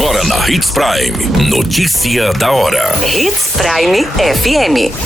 Agora na Hits Prime. Notícia da hora. Hits Prime FM.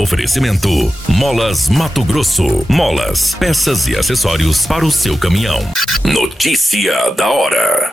Oferecimento: Molas Mato Grosso. Molas, peças e acessórios para o seu caminhão. Notícia da hora.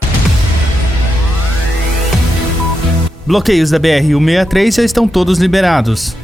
Bloqueios da BR-163 já estão todos liberados.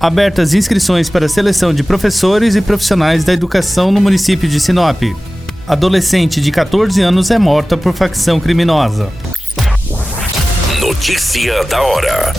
Abertas inscrições para a seleção de professores e profissionais da educação no município de Sinop. Adolescente de 14 anos é morta por facção criminosa. Notícia da hora.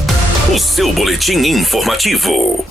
O seu boletim informativo.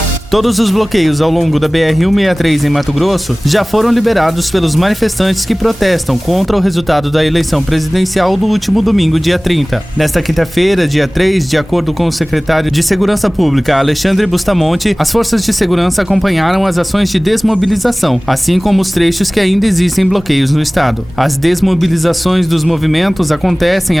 Todos os bloqueios ao longo da BR-163 em Mato Grosso já foram liberados pelos manifestantes que protestam contra o resultado da eleição presidencial do último domingo, dia 30. Nesta quinta-feira, dia 3, de acordo com o secretário de Segurança Pública, Alexandre Bustamonte, as forças de segurança acompanharam as ações de desmobilização, assim como os trechos que ainda existem bloqueios no estado. As desmobilizações dos movimentos acontecem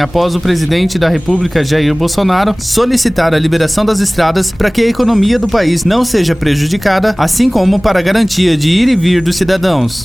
após o presidente da República, Jair Bolsonaro, solicitar a liberação das estradas para que a economia do país não seja seja prejudicada, assim como para a garantia de ir e vir dos cidadãos.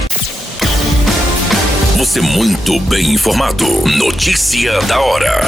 Você muito bem informado. Notícia da hora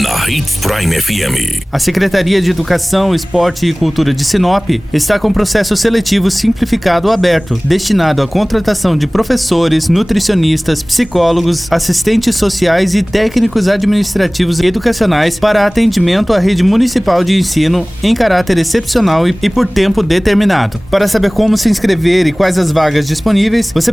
na Hits Prime FM. A Secretaria de Educação, Esporte e Cultura de Sinop está com processo seletivo simplificado aberto, destinado à contratação de professores, nutricionistas, psicólogos, assistentes sociais e técnicos administrativos e educacionais para atendimento à rede municipal de ensino em caráter excepcional e, por tempo determinado. Para saber como se inscrever e quais as vagas disponíveis, você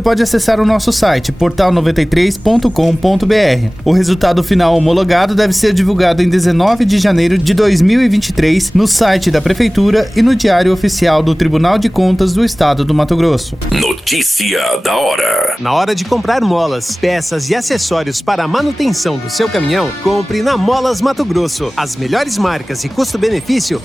pode acessar o nosso site portal93.com.br. O resultado final homologado deve ser divulgado divulgado em 19 de janeiro de 2023 no site da Prefeitura e no Diário Oficial do Tribunal de Contas do Estado do Mato Grosso. Notícia da hora. Na hora de comprar molas, peças e acessórios para a manutenção do seu caminhão, compre na Molas Mato Grosso. As melhores marcas e custo-benefício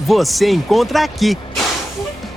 você encontra aqui.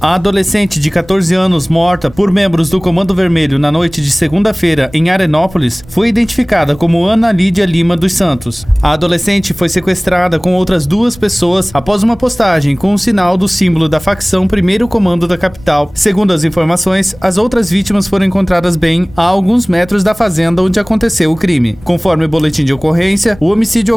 A adolescente de 14 anos morta por membros do Comando Vermelho na noite de segunda-feira em Arenópolis foi identificada como Ana Lídia Lima dos Santos. A adolescente foi sequestrada com outras duas pessoas após uma postagem com o sinal do símbolo da facção Primeiro Comando da capital. Segundo as informações, as outras vítimas foram encontradas bem a alguns metros da fazenda onde aconteceu o crime. Conforme o boletim de ocorrência, o homicídio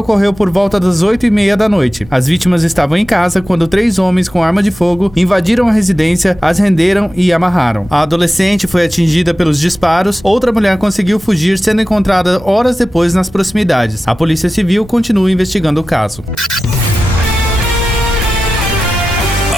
ocorreu por volta das 8 e meia da noite. As vítimas estavam em casa quando três homens com arma de fogo invadiram a residência residência, as renderam e amarraram. A adolescente foi atingida pelos disparos, outra mulher conseguiu fugir, sendo encontrada horas depois nas proximidades. A Polícia Civil continua investigando o caso.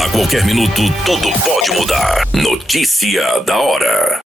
A qualquer minuto, tudo pode mudar. Notícia da hora.